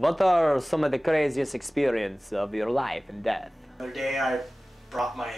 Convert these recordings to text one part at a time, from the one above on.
What are some of the craziest experiences of your life and death? The other day I brought my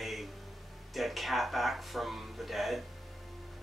dead cat back from the dead.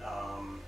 Um,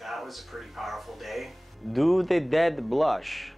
that was a pretty powerful day. Do the dead blush?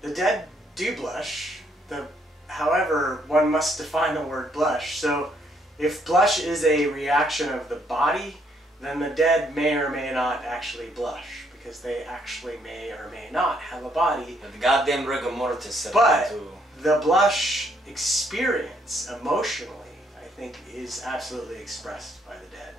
The dead do blush. The, however, one must define the word blush. So, if blush is a reaction of the body, then the dead may or may not actually blush because they actually may or may not have a body. The goddamn rigor mortis set But into the blush experience emotionally, I think, is absolutely expressed by the dead.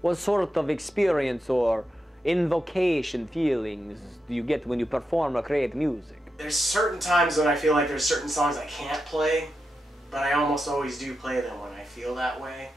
What sort of experience or invocation feelings do you get when you perform or create music? There's certain times when I feel like there's certain songs I can't play, but I almost always do play them when I feel that way.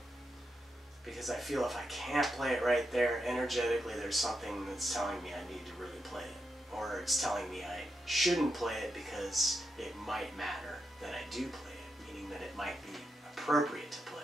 Because I feel if I can't play it right there, energetically, there's something that's telling me I need to really play it. Or it's telling me I shouldn't play it because it might matter that I do play it, meaning that it might be appropriate to play.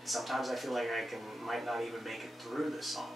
And sometimes I feel like I can might not even make it through the song.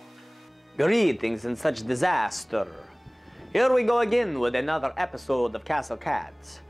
Greetings in such disaster. Here we go again with another episode of Castle Cats.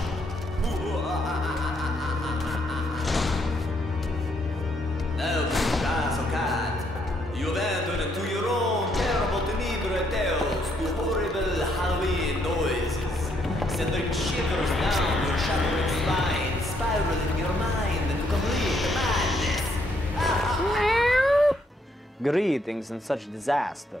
Greetings and such disaster.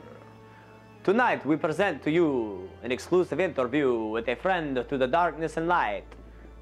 Tonight we present to you an exclusive interview with a friend to the darkness and light,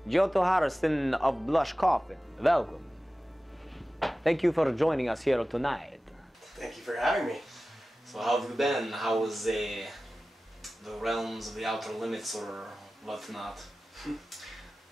Giotto Harrison of Blush Coffin. Welcome. Thank you for joining us here tonight. Thank you for having me. So how have you been? How was the the realms of the outer limits or whatnot?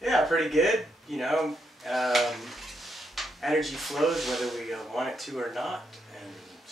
Yeah, pretty good. You know, um, energy flows whether we uh, want it to or not.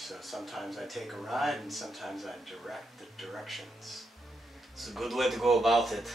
And so sometimes I take a ride and sometimes I direct the directions. It's a good way to go about it.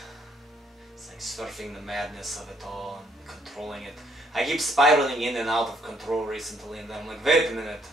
It's like surfing the madness of it all and controlling it. I keep spiraling in and out of control recently, and I'm like, wait a minute.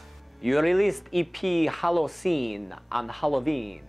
You released EP Halloween on Halloween.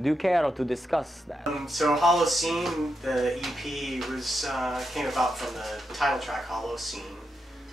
Do you care to discuss that? Um, so Hollow Scene, the EP, was uh, came about from the title track Hollow Scene,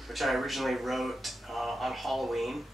which I originally wrote uh, on Halloween.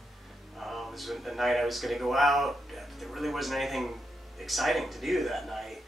Uh, it was a night I was going to go out. There really wasn't anything exciting to do that night.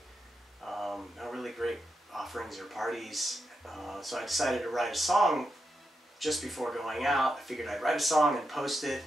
Um, no really great offerings or parties. Uh, so I decided to write a song just before going out. I figured I'd write a song and post it.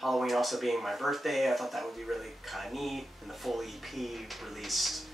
Halloween also being my birthday, I thought that would be really kind of neat. And the full EP released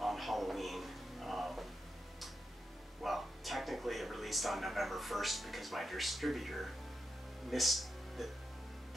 on Halloween. Um, well, technically it released on November 1st because my distributor missed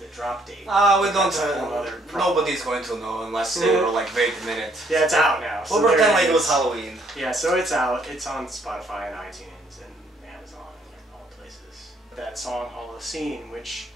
the, drop date. Ah, we don't. Uh, nobody's going to know unless they were like, wait a minute. Yeah, it's out now. so We'll pretend like it was Halloween. Yeah, so it's out. It's on Spotify and iTunes and Amazon and all places. That song Hollow Scene, which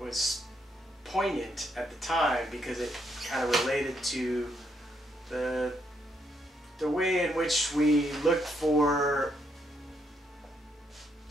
was poignant at the time because it kind of related to the the way in which we look for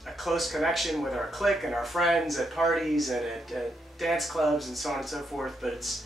a close connection with our clique and our friends at parties and at, at dance clubs and so on and so forth, but it's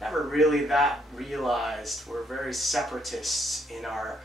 never really that realized. We're very separatists in our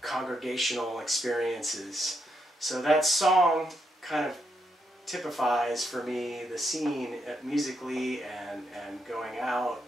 congregational experiences. So that song kind of typifies for me the scene uh, musically and, and going out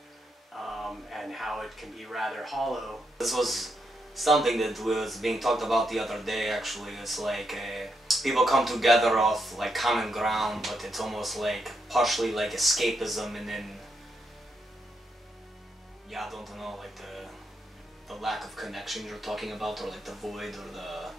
um, and how it can be rather hollow. This was something that was being talked about the other day. Actually, it's like uh, people come together off like common ground, but it's almost like partially like escapism, and then yeah, I don't know, like the the lack of connection you're talking about, or like the void, or the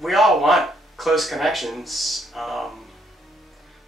we all want close connections. Um,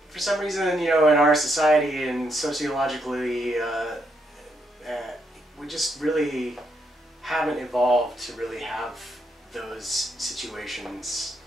for some reason, you know, in our society and sociologically, uh, uh, we just really haven't evolved to really have those situations.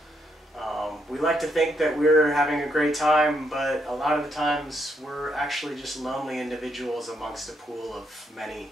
Um, we like to think that we're having a great time, but a lot of the times we're actually just lonely individuals amongst a pool of many.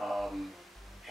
Um,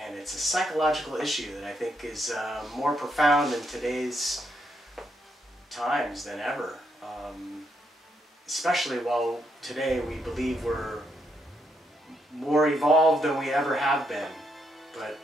and it's a psychological issue that I think is uh, more profound in today's times than ever. Um, especially while today we believe we're more evolved than we ever have been. But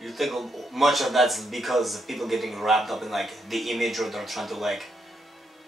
You think much of that's because of people getting wrapped up in like the image, or they're trying to like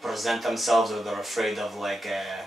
present themselves, or they're afraid of like uh,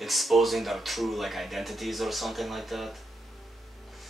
exposing their true like identities or something like that,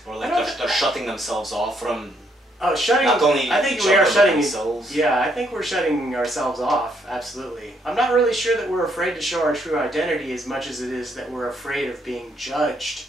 or like they're, they're shutting themselves off from oh, shutting. not only I think we are shutting. themselves. Yeah, I think we're shutting ourselves off. Absolutely. I'm not really sure that we're afraid to show our true identity as much as it is that we're afraid of being judged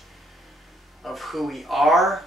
of who we are,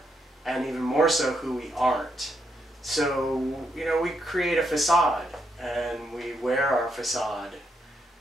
and even more so who we aren't. So you know, we create a facade and we wear our facade,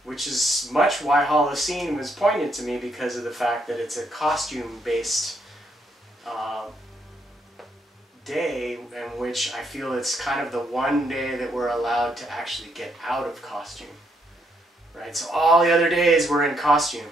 which is much why Holocene was poignant to me because of the fact that it's a costume-based. Uh, day in which I feel it's kind of the one day that we're allowed to actually get out of costume. Right? So all the other days we're in costume.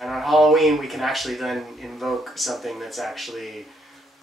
And on Halloween we can actually then invoke something that's actually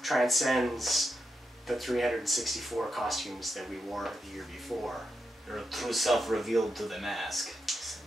transcends the 364 costumes that we wore the year before. Your true self revealed to the mask.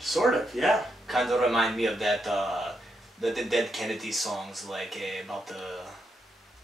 Sort of, yeah. Kind of remind me of that uh, the, the Dead Kennedy songs, like uh, about the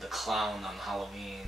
the clown on Halloween.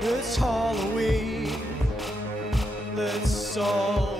It's Halloween. Let's all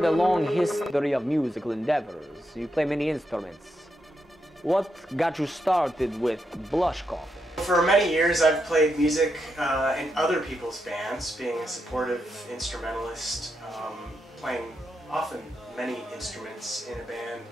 You've a long history of musical endeavors. You play many instruments. What got you started with Blush Coffin? For many years, I've played music uh, in other people's bands, being a supportive instrumentalist, um, playing often many instruments in a band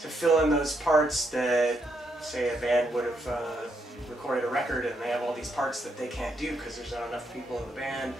to fill in those parts that, say, a band would have uh, recorded a record and they have all these parts that they can't do because there's not enough people in the band,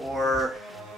or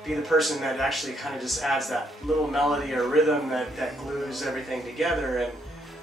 be the person that actually kind of just adds that little melody or rhythm that, that glues everything together. And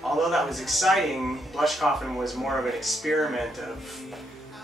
although that was exciting, Blush Coffin was more of an experiment of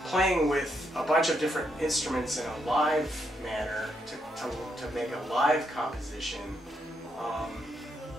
playing with a bunch of different instruments in a live manner to, to, to make a live composition um,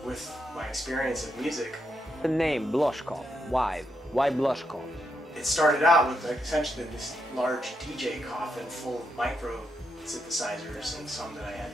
with my experience of music. The name Blush Coffin. Why? Why Blush Coffin? It started out with like, essentially this large DJ coffin full of micro synthesizers and some that I had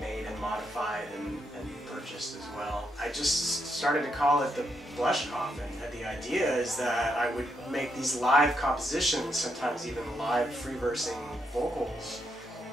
made and modified and, and purchased as well. I just started to call it the blush coffin. And the idea is that I would make these live compositions, sometimes even live free versing vocals,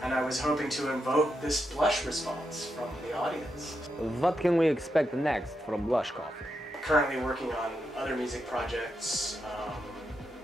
and I was hoping to invoke this blush response from the audience. What can we expect next from Blush Coffin? currently working on other music projects. Um,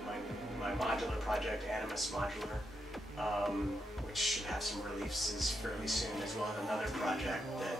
my, my modular project, Animus Modular, um, which should have some releases fairly soon, as well as another project that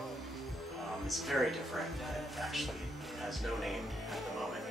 um, is very different that actually has no name at the moment.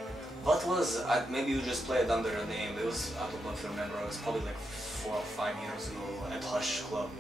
What was uh, maybe you just played under a name? It was I don't know if you remember. It was probably like four or five years ago at Hush Club.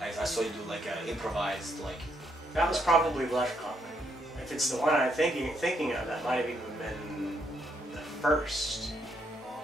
I, I saw you do like an improvised like That was probably Blush Coffin. If it's the one I'm thinking thinking of, that might have even been the first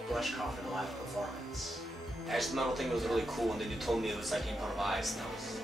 Blush Coffin live performance. I just remember thing was really cool, and then you told me it was like improvised, and I was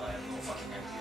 like, I had no fucking idea.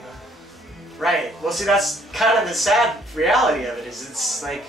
Right. Well, see, that's kind of the sad reality of it. Is it's like,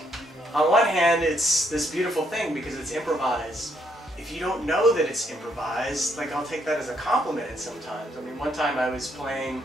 on one hand, it's this beautiful thing because it's improvised. If you don't know that it's improvised, like I'll take that as a compliment sometimes. I mean, one time I was playing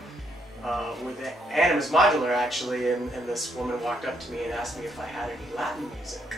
uh, with Animus Modular actually, and, and this woman walked up to me and asked me if I had any Latin music.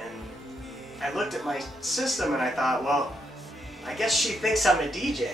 And I looked at my system and I thought, well, I guess she thinks I'm a DJ.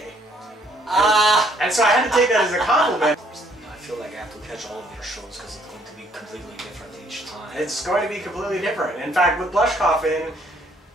Ah! And so I had to take that as a compliment. I feel like I have to catch all of your shows because it's going to be completely different each time. It's going to be completely different. In fact, with Blush Coffin,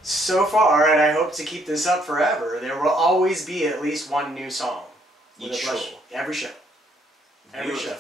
so far, and I hope to keep this up forever, there will always be at least one new song. Each a Blush- show. Every show. Every show.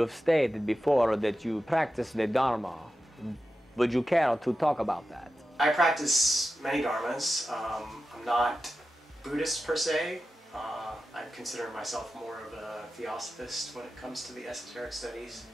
Beautiful. You have stated before that you practice the Dharma. Would you care to talk about that? I practice many dharmas. Um, I'm not Buddhist per se. Uh, I consider myself more of a theosophist when it comes to the esoteric studies.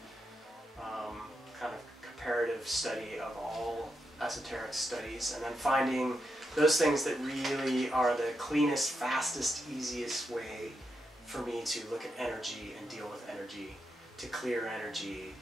Um, kind of comparative study of all esoteric studies, and then finding those things that really are the cleanest, fastest, easiest way for me to look at energy and deal with energy, to clear energy,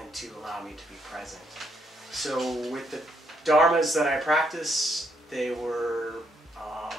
and to allow me to be present. So with the dharmas that I practice, they were um,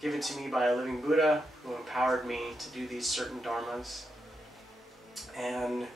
given to me by a living Buddha who empowered me to do these certain dharmas. And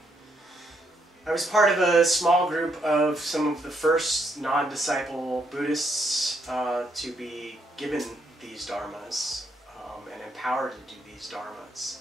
I was part of a small group of some of the first non-disciple Buddhists uh, to be given these dharmas um, and empowered to do these dharmas.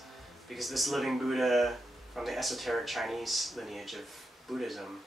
Because this living Buddha from the esoteric Chinese lineage of Buddhism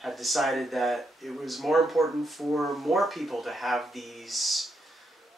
had decided that it was more important for more people to have these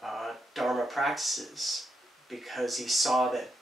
uh, Dharma practices because he saw that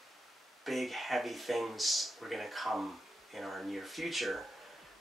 big, heavy things were going to come in our near future.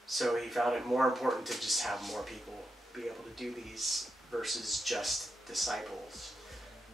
So he found it more important to just have more people be able to do these versus just disciples.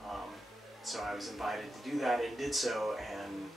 Um, so I was invited to do that and did so, and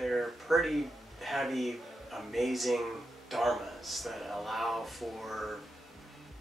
they're pretty heavy, amazing dharmas that allow for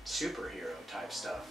superhero type stuff.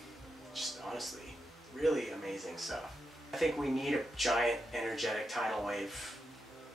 Just honestly, really amazing stuff. I think we need a giant energetic tidal wave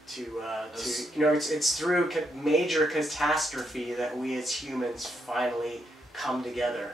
to, uh, to you know, it's, it's through major catastrophe that we as humans finally come together.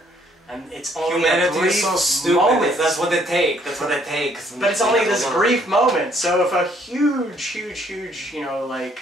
And it's only a Humanity brief is so stupid. moment. That's what it takes. That's what it takes. But it's only this brief moment. So if a huge, huge, huge, you know, like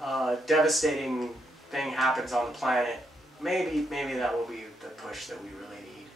uh, devastating thing happens on the planet, maybe maybe that will be the push that we really need.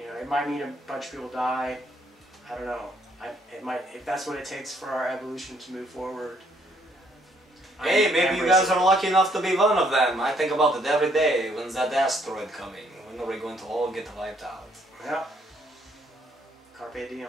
You know, it might mean a bunch of people die. I don't know. I, it might if that's what it takes for our evolution to move forward. Hey, maybe you guys embracing- are lucky enough to be one of them. I think about it every day. When's that asteroid coming? When are we going to all get wiped out? Yeah. Carpe diem.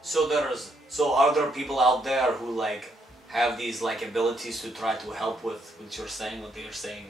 So there's so are there people out there who like have these like abilities to try to help with what you're saying, what they're saying?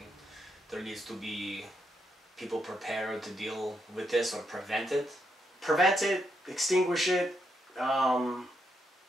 There needs to be people prepared to deal with this or prevent it. prevent it, extinguish it, um,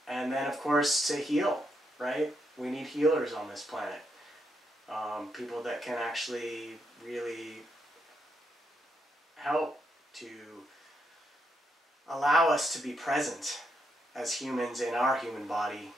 and then of course to heal. Right? We need healers on this planet. Um, people that can actually really help to allow us to be present as humans in our human body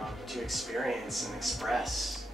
um, to experience and express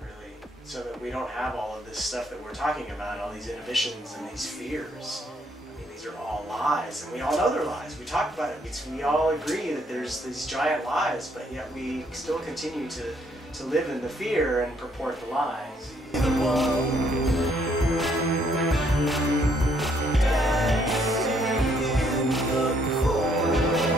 really so that we don't have all of this stuff that we're talking about all these inhibitions and these fears I mean, these are all lies, and we all know they're lies. We talk about it. It's, we all agree that there's these giant lies, but yet we still continue to, to live in the fear and purport the lies.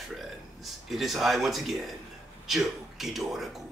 Friends. It is I once again, Joe Ghidorah Ghoul.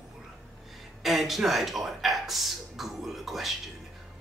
And tonight on Axe Ghoul Question,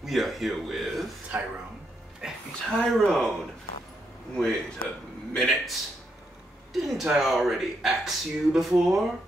we are here with Tyrone. Tyrone. Wait a minute. Didn't I already axe you before?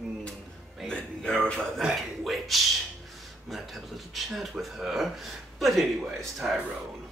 Mm, maybe. Minerva, that witch. Might have a little chat with her. But anyways, Tyrone,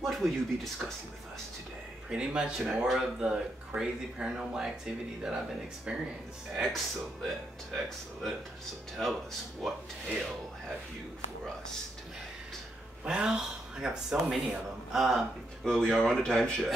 what will you be discussing with us today? Pretty much Tonight. more of the crazy paranormal activity that I've been experiencing. Excellent, excellent. So tell us, what tale have you for us tonight? Well, I got so many of them. Um, Well, we are on a time show.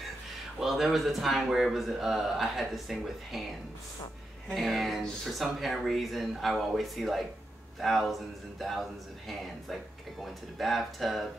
well, there was a time where it was uh, I had this thing with hands, and for some apparent reason, I will always see like thousands and thousands of hands. Like I go into the bathtub,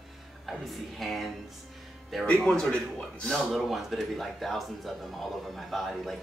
I would see hands. There were. Big ones or little ones? No, little ones, but it'd be like thousands of them all over my body, like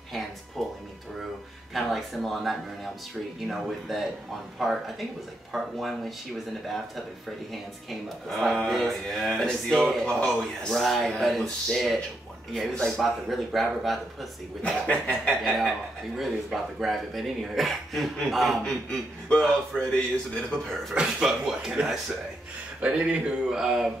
hands pulling me through. Kind of like similar on Nightmare on Elm Street, you know, with that on part, I think it was like part one when she was in the bathtub and Freddy hands came up. It's Ah, like this. yes, but old instead- claw, oh, yes. Right, that but was instead, such a yeah, he was like about to really grab her by the pussy with that one. you know, he really was about to grab it. But anyway, um, well, Freddy is a bit of a pervert, but what can I say? But anywho, uh,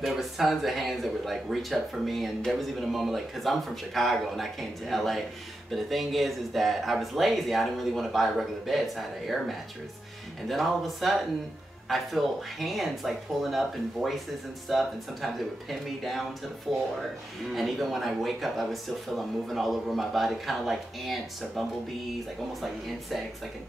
there was tons of hands that would like reach up for me, and there was even a moment like, cause I'm from Chicago and I came to LA. But the thing is, is that I was lazy. I didn't really want to buy a regular bed, so I had an air mattress. And then all of a sudden, I feel hands like pulling up and voices and stuff, and sometimes it would pin me down to the floor. And even when I wake up, I would still feel them moving all over my body, kind of like ants or bumblebees, like almost like insects, like an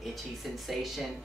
itchy sensation.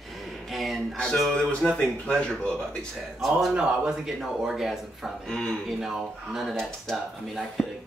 And I was So there was nothing pleasurable about these hands. Oh no, I wasn't getting no orgasm from it. Mm. You know, none of that stuff. I mean, I could have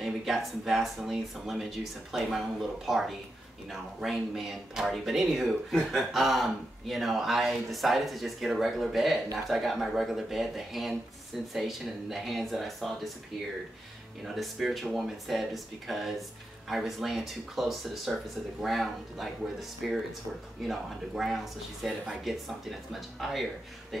maybe got some Vaseline, some lemon juice, and played my own little party. You know, Rain Man party. But anywho, um, you know, I decided to just get a regular bed, and after I got my regular bed, the hand sensation and the hands that I saw disappeared. You know, the spiritual woman said it's because I was laying too close to the surface of the ground, like where the spirits were, you know, underground. So she said if I get something that's much higher, they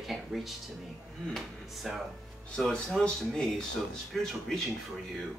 can't reach to me. Hmm. So, So it sounds to me, so the spirits were reaching for you.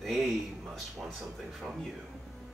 They must want something from you.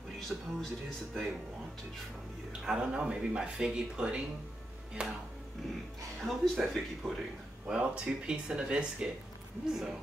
What do you suppose it is that they wanted from you? I don't know, maybe my figgy pudding, you know. Hmm. How is that figgy pudding? Well, two piece and a biscuit. Hmm. So,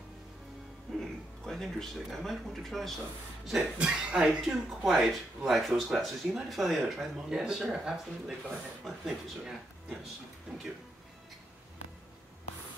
Hmm, quite interesting. I might want to try some. Say, I do quite like those glasses. Do you mind if I uh, try them on? yeah, sure, absolutely, go ahead. Well, thank you, sir. Yeah. Yes, thank you.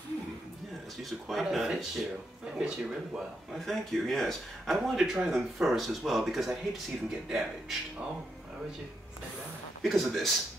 Hmm, yes, these are How quite that nice. fits you? It Oh. fits you really well. Well, thank you, yes. I wanted to try them first as well because I hate to see them get damaged. Oh, why would you say that? Because of this.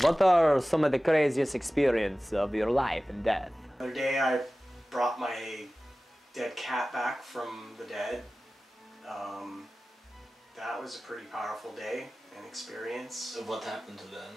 What are some of the craziest experiences of your life and death? The other day I brought my dead cat back from the dead. Um, that was a pretty powerful day and experience. So what happened to them?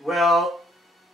Well,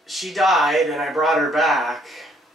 she died and I brought her back,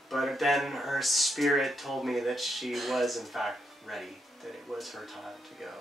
but then her spirit told me that she was in fact ready, that it was her time to go.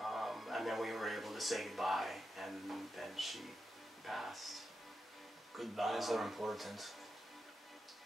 Um, and then we were able to say goodbye, and then she passed. Goodbyes are important.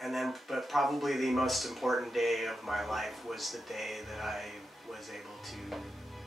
And then, but probably the most important day of my life was the day that I was able to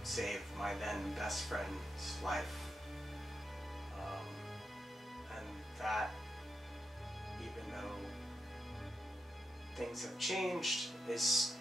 save my then best friend's life. Um, that, even though things have changed, is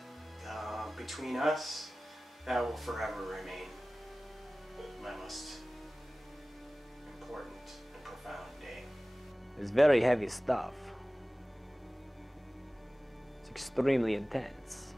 uh, between us, that will forever remain my most important and profound day. It's very heavy stuff. It's extremely intense.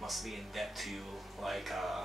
Must be in debt to you, like, uh,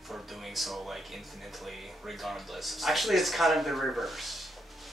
for doing so, like, infinitely, regardless. Actually, it's kind of the reverse.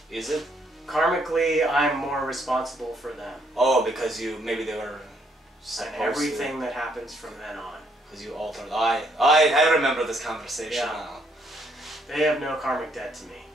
Is it? Karmically, I'm more responsible for them Oh, because you, maybe they were and everything that happens from then on. Because you altered. I, I, I remember this conversation Yeah. now. They have no karmic debt to me.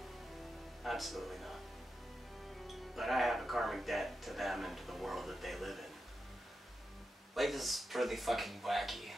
Absolutely not. But I have a karmic debt to them and to the world that they live in. Life is pretty fucking wacky.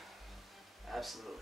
Absolutely.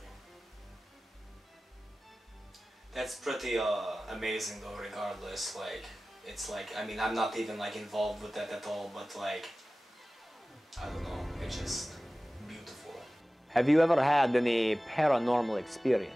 That's pretty uh, amazing though, regardless. Like, it's like, I mean, I'm not even like involved with that at all, but like, I don't know, it's just beautiful. Have you ever had any paranormal experiences?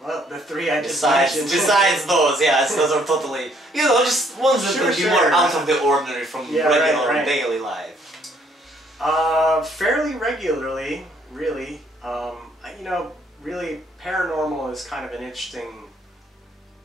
Well, the three I just Besides, mentioned. besides those, yes, those are totally, you know, just ones that Sure, would sure. more out of the ordinary from Yeah, right, regular right. daily life. Uh, fairly regularly, really. Um, I- you know, really, paranormal is kind of an interesting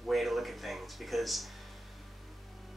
way to look at things because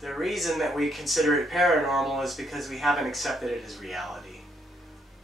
the reason that we consider it paranormal is because we haven't accepted it as reality.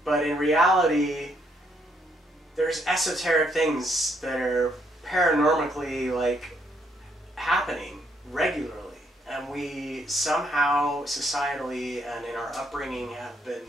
But in reality, there's esoteric things that are paranormally like happening regularly and we somehow societally and in our upbringing have been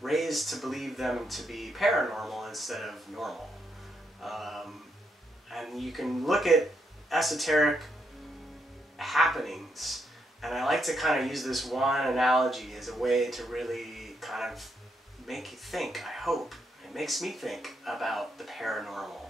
raised to believe them to be paranormal instead of normal um, and you can look at esoteric happenings and i like to kind of use this one analogy as a way to really kind of make you think i hope it makes me think about the paranormal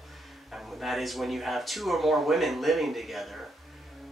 and that is when you have two or more women living together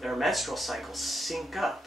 their menstrual cycles sync up.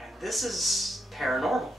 And this is paranormal.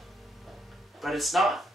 But it's not.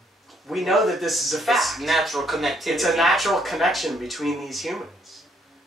We know that this is a It's fact. natural connectivity. It's a natural connection between these humans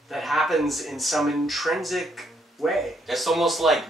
that happens in some intrinsic way. It's almost like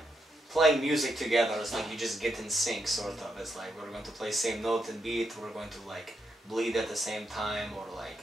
playing music together. It's like you just get in sync, sort of. It's like we're going to play same note and beat. We're going to like bleed at the same time, or like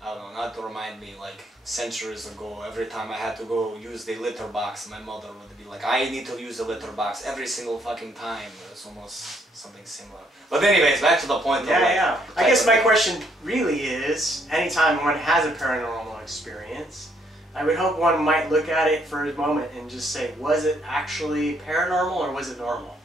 I don't know. Not to remind me, like centuries ago, every time I had to go use the litter box, my mother would be like, "I need to use the litter box every single fucking time." It's almost something similar. But anyways, back to the point. of, Yeah, like, yeah. I guess my question really is anytime one has a paranormal experience, I would hope one might look at it for a moment and just say, was it actually paranormal or was it normal?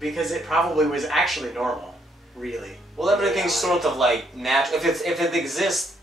Because it probably was actually normal, really. Well, everything's sort of like natural. If it's if it exists,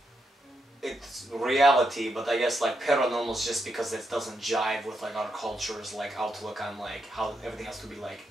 it's reality. But I guess like paranormal is just because it doesn't jive with like our culture's like outlook on like how everything has to be like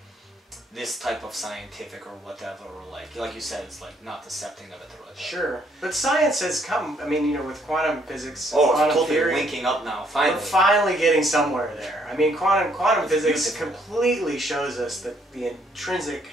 this type of scientific or whatever. Or like like you said, it's like not accepting of it or whatever. Sure. But science has come, I mean, you know, with quantum physics, Oh, quantum it's totally theory, linking up now. we're Finally. finally getting somewhere there. I mean, quantum quantum It's physics beautiful. completely shows us that the intrinsic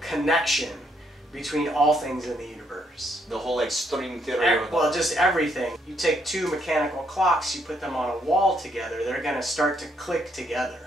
connection between all things in the universe. the whole like string theory. Well, just everything. You take two mechanical clocks, you put them on a wall together, they're going to start to click together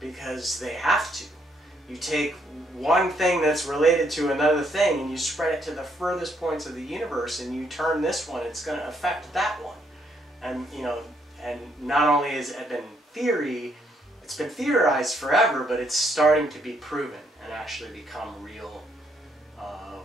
because they have to. You take one thing that's related to another thing and you spread it to the furthest points of the universe and you turn this one, it's going to affect that one. And, you know, and not only has it been theory, it's been theorized forever, but it's starting to be proven and actually become real uh,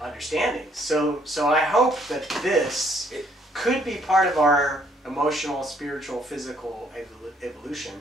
understanding. So, so I hope that this It- could be part of our emotional, spiritual, physical evol- evolution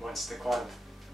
once the quantum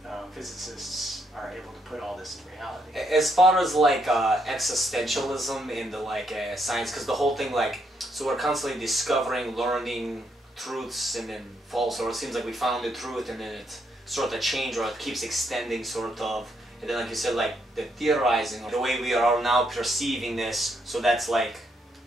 um, physicists are able to put all this in reality. As far as like uh, existentialism in the like uh, science, because the whole thing like so we're constantly discovering, learning truths, and then false, or it seems like we found the truth and then it sort of changed or it keeps extending, sort of. And then like you said, like the theorizing, the way we are now perceiving this, so that's like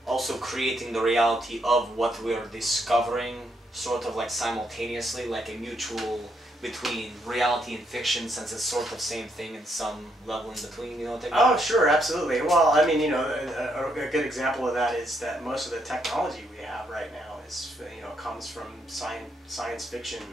also creating the reality of what we're discovering, sort of like simultaneously, like a mutual between reality and fiction since it's sort of the same thing in some level in between, you know what I mean? Oh, sure, absolutely. Well, I mean, you know, a, a, good example of that is that most of the technology we have right now is, you know, comes from science science fiction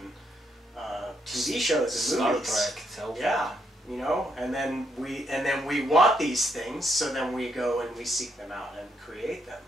uh, TV shows and Star movies. Trek, Telephone. Yeah, you know, and then we and then we want these things, so then we go and we seek them out and create them.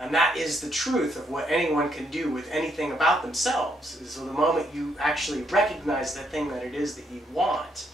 And that is the truth of what anyone can do with anything about themselves. So the moment you actually recognize the thing that it is that you want,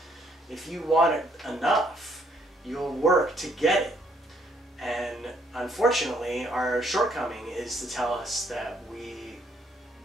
if you want it enough, you'll work to get it. And unfortunately, our shortcoming is to tell us that we,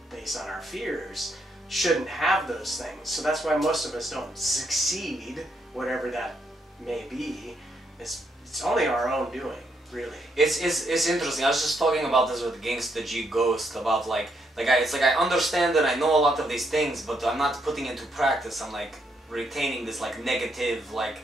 based on our fears, shouldn't have those things. So that's why most of us don't succeed, whatever that may be. It's, it's only our own doing, really. It's, it's it's interesting. I was just talking about this with Gangsta G Ghost about like like I, it's like I understand and I know a lot of these things, but I'm not putting into practice. I'm like retaining this like negative like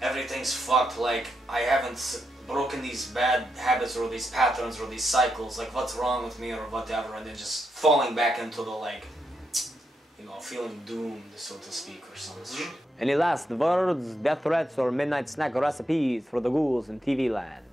everything's fucked. Like I haven't s- broken these bad habits or these patterns or these cycles. Like what's wrong with me or whatever, and then just falling back into the like you know feeling doomed, so to speak, or some mm-hmm. shit. Any last words, death threats, or midnight snack recipes for the ghouls in TV land?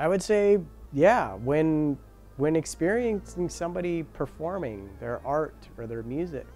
I would say, yeah, when when experiencing somebody performing their art or their music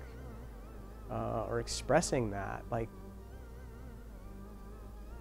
uh, or expressing that, like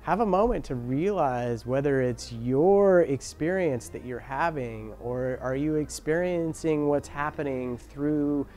have a moment to realize whether it's your experience that you're having or are you experiencing what's happening through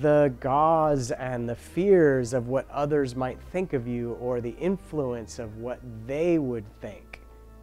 the gauze and the fears of what others might think of you or the influence of what they would think.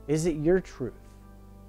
Is it your truth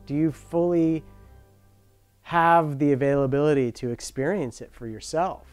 do you fully have the availability to experience it for yourself?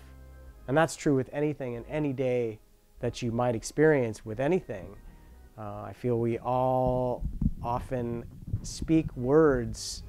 And that's true with anything and any day that you might experience with anything. Uh, I feel we all often speak words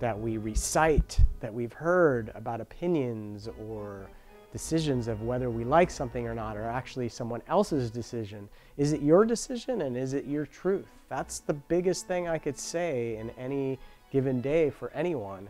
that we recite that we've heard about opinions or decisions of whether we like something or not, are actually someone else's decision. Is it your decision and is it your truth? That's the biggest thing I could say in any given day for anyone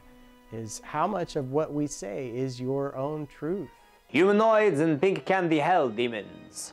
is how much of what we say is your own truth. Humanoids and pink candy hell demons.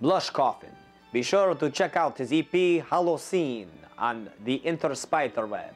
Blush Coffin. Be sure to check out his EP Holocene on the Interspider web.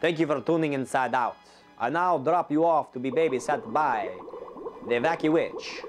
Thank you for tuning inside out. I now drop you off to be babysat by the Witch.